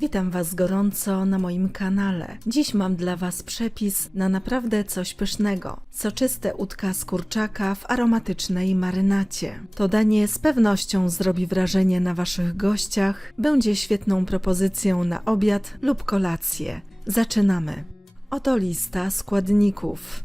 Witam Was gorąco na moim kanale. Dziś mam dla Was przepis na naprawdę coś pysznego. Soczyste udka z kurczaka w aromatycznej marynacie. To danie z pewnością zrobi wrażenie na Waszych gościach, będzie świetną propozycją na obiad lub kolację. Zaczynamy. Oto lista składników.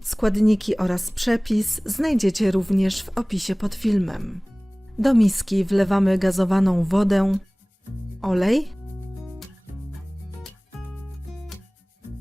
Składniki oraz przepis znajdziecie również w opisie pod filmem. Do miski wlewamy gazowaną wodę, olej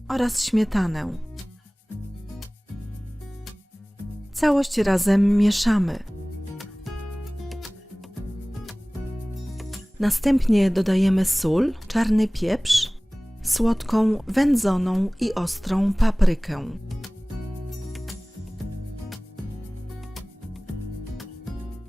oraz śmietanę. Całość razem mieszamy. Następnie dodajemy sól, czarny pieprz, słodką, wędzoną i ostrą paprykę.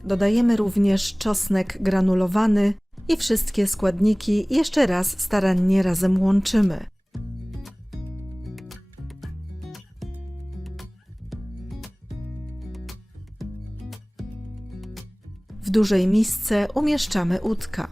Dodajemy również czosnek granulowany i wszystkie składniki jeszcze raz starannie razem łączymy. W dużej misce umieszczamy udka.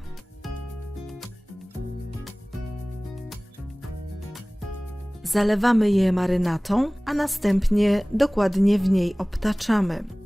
Zalewamy je marynatą, a następnie dokładnie w niej obtaczamy.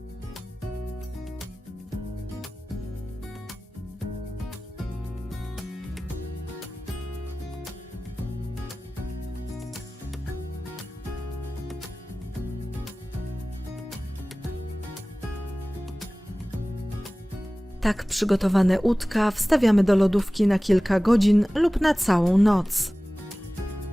Tak przygotowane udka wstawiamy do lodówki na kilka godzin lub na całą noc.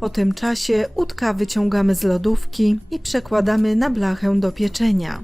Po tym czasie udka wyciągamy z lodówki i przekładamy na blachę do pieczenia.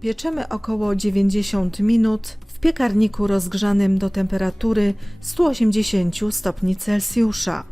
Pieczemy około 90 minut piekarniku rozgrzanym do temperatury 180 stopni Celsjusza.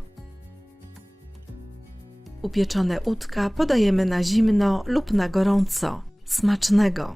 Upieczone udka podajemy na zimno lub na gorąco. Smacznego!